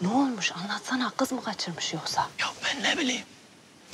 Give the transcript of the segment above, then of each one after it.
Ne olmuş anlatsana kız mı kaçırmış yoksa? Ya ben ne bileyim.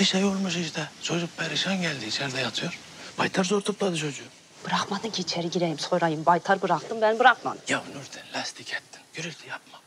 Bir şey olmuş işte. Çocuk perişan geldi içeride yatıyor. Baytar zor topladı çocuğu. Bırakmadın ki içeri gireyim sorayım. Baytar bıraktım ben bırakmadım. Ya Nurten lastik ettin. Gürültü yapma.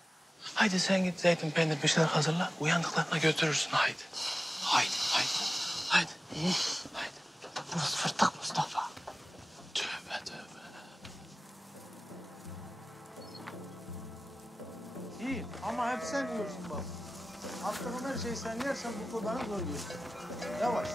Haydi sen git zeytin peynir bir şeyler hazırla. Uyandıklarına götürürsün haydi. Haydi haydi. Haydi. Haydi. Buz fırtık Mustafa. Ama hep sen yiyorsun bak. Attığın her şeyi sen yersen bu kurbanı zor yiyorsun. Yavaş.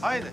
Haydi.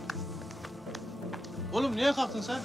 Oğlum niye kalktın sen?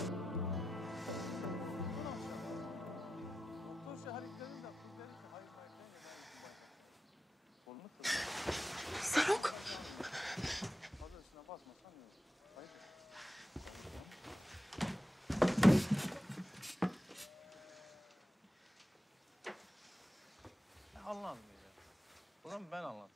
Bunu ben anladım.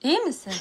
İyi misin?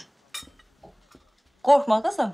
Korkma kızım.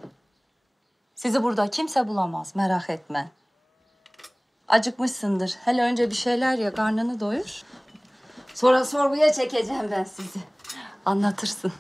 Sizi burada kimse bulamaz, merak etme. Acıkmışsındır. Hele önce bir şeyler ye, karnını doyur. Sonra sorguya çekeceğim ben sizi. Anlatırsın.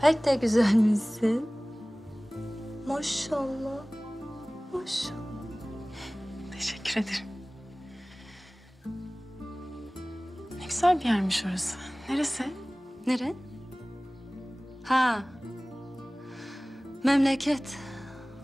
Pek de güzelmişsin. Maşallah. Maşallah. Teşekkür ederim. Ne güzel bir yermiş orası. Neresi? Nere? Ha. Memleket.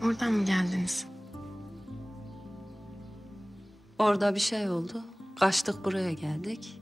Oradan mı geldiniz? Orada bir şey oldu. Kaçtık buraya geldik.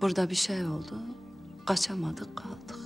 Burada bir şey oldu. Kaçamadık kaldık.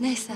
Neyse.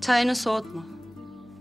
Çayını soğutma.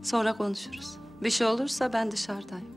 Sonra konuşuruz. Bir şey olursa ben dışarıdayım.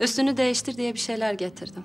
Üstünü değiştir diye bir şeyler getirdim.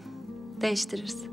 Değiştirirsin.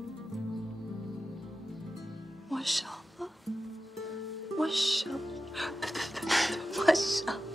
Maşallah. Maşallah. Maşallah.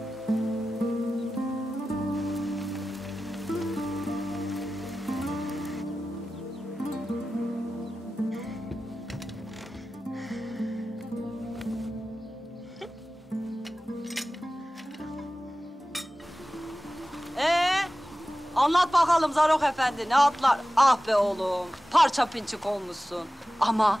Anlat bakalım Zarok Efendi ne atlar? Ah be oğlum, parça pinçik olmuşsun. Ama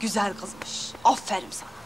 güzel kızmış. Aferin sana.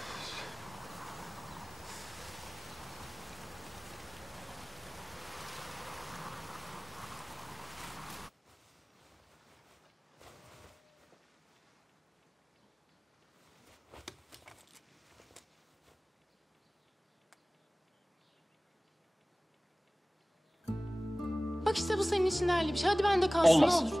Bak işte bu senin için değerli bir şey. Hadi ben de kalsın Olmaz. ne olur.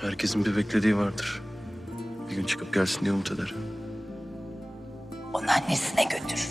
Herkesin bir beklediği vardır. Bir gün çıkıp gelsin diye umut eder. Onu annesine götür.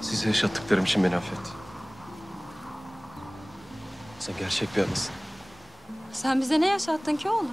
Size yaşattıklarım için beni affet. Sen gerçek bir anısın. Sen bize ne yaşattın ki oğlum?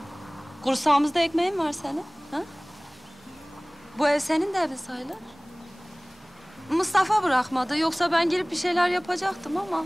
Kursağımızda ekmeğin var senin. Ha? Bu ev senin de evin sayılır. Mustafa bırakmadı. Yoksa ben girip bir şeyler yapacaktım ama...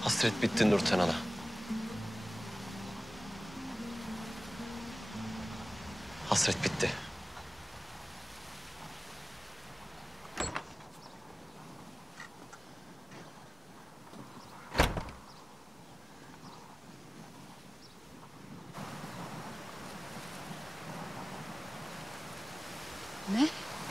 Hasret bitti Nurten Ana. Hasret bitti.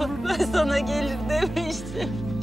Ben sana gelir demiştim.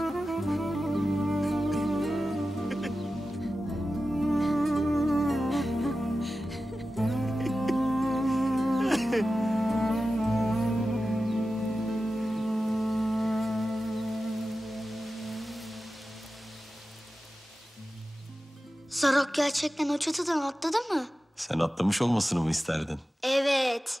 Zarok gerçekten o çatıdan atladı mı? Sen atlamış olmasını mı isterdin? Evet.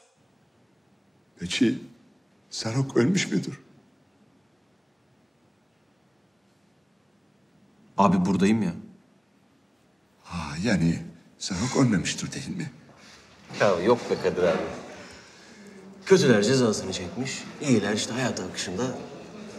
Peki Serok ölmüş müdür? Abi buradayım ya. Ha yani Serok ölmemiştir değil mi? Ya yok be Kadir abi. Kötüler cezasını çekmiş. iyiler işte hayat akışında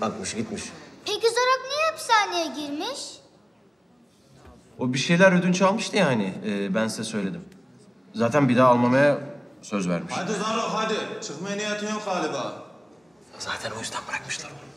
akmış gitmiş. Peki Zarok niye hapishaneye girmiş? O bir şeyler ödünç almıştı yani. Ee, ben size söyledim. Zaten bir daha almamaya söz vermiş. Hadi Zarok hadi. Çıkmaya niyetin yok galiba. Zaten o yüzden bırakmışlar onu.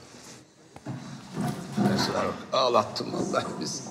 Sarık ağlattın vallahi biz.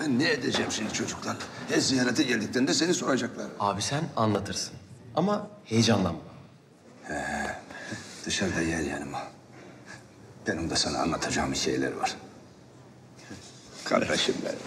Ben ne edeceğim şimdi çocuklar? Her ziyarete geldiklerinde seni soracaklar. Abi sen anlatırsın. Ama heyecanlanma. Dışarıda gel yanıma. Benim de sana anlatacağım şeyler var. Kardeşim benim.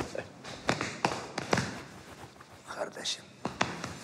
Kardeşim.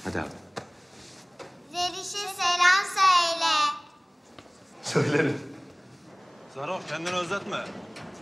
Hadi abi. Zeliş'e selam söyle. Zarok kendini özletme.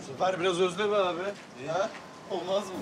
Bu sefer biraz özle be abi. Ya olmaz mı?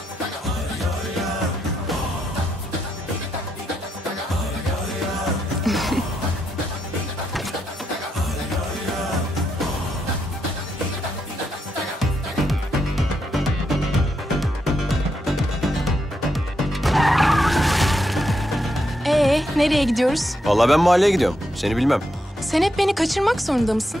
Nereye gidiyoruz? Vallahi ben mahalleye gidiyorum. Seni bilmem. Sen hep beni kaçırmak zorunda mısın?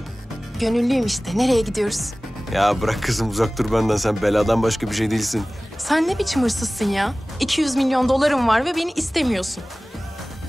Gönüllüyüm işte. Nereye gidiyoruz? Ya bırak kızım uzak dur benden. Sen beladan başka bir şey değilsin. Sen ne biçim hırsızsın ya? 200 milyon dolarım var ve beni istemiyorsun.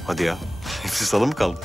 Hadi ya. Hepsi sana mı kaldı?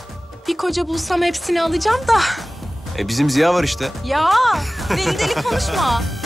Bir koca bulsam hepsini alacağım da. E bizim Ziya var işte. Ya deli deli konuşma.